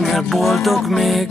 Legyél boldog még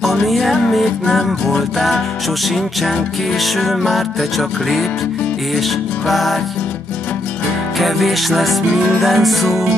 Amilyen még nem voltál Sosincsen késő már te csak lép és várj Kevés lesz minden szó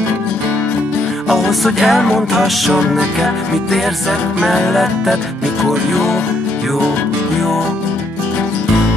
ahhoz, hogy elmondhassam neked, mit érzek melletted, mikor jó, jó, jó.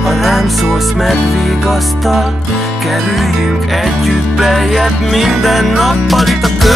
Ha rám szólsz medvégasztal, kerüljünk együtt bejebb minden nappal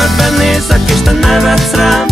Itt a körben nézek és te nevetsz rám.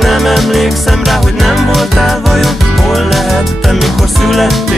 Nem emlékszem rá, hogy nem voltál vajon. Hol lehettem, mikor születtél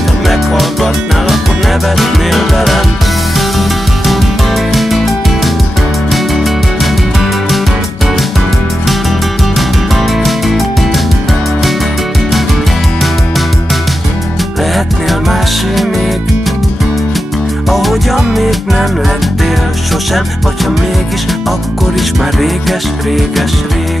még nem lettél sosem Vagy ha mégis, akkor is már réges, réges, rég.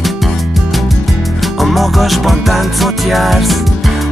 A magasban táncot jársz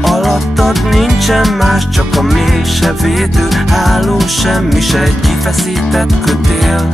Alattad nincsen más, csak a mély se védő Háló semmi se egy kifeszített kötél.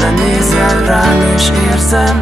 Lenézel rám és érzem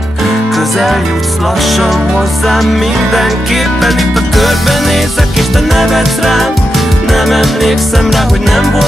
Közel jutsz lassan hozzám Mindenképpen itt a körben nézek És te nevetsz rám. Nem emlékszem rá, hogy nem voltál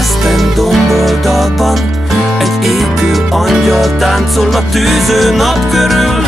Kereszten domboldalban Egy égő angyal táncol a tűző nap körül.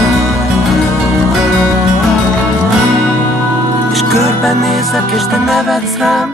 És körbenézek és te nevetsz rám.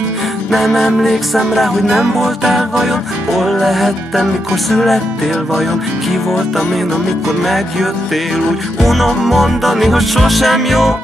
Nem emlékszem rá, hogy nem voltál vajon. Hol lehettem, mikor születtél vajon? Ki voltam én, amikor megjöttél úgy? Unom mondani, hogy sosem jó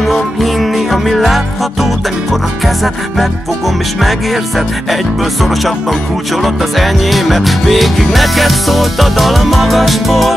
Unom hinni, ami látható De mikor a kezed megfogom és megérzed Egyből szorosabban kulcsolod az enyémet. Végig neked szólt a dal a magasból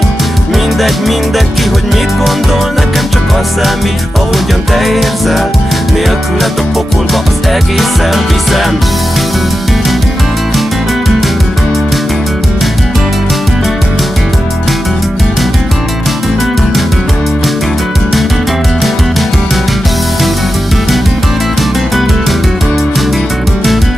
Mindegy mindenki, hogy mit gondol Nekem csak az számít, ahogyan te érzel. Nélküled a pokolba az egész elviszem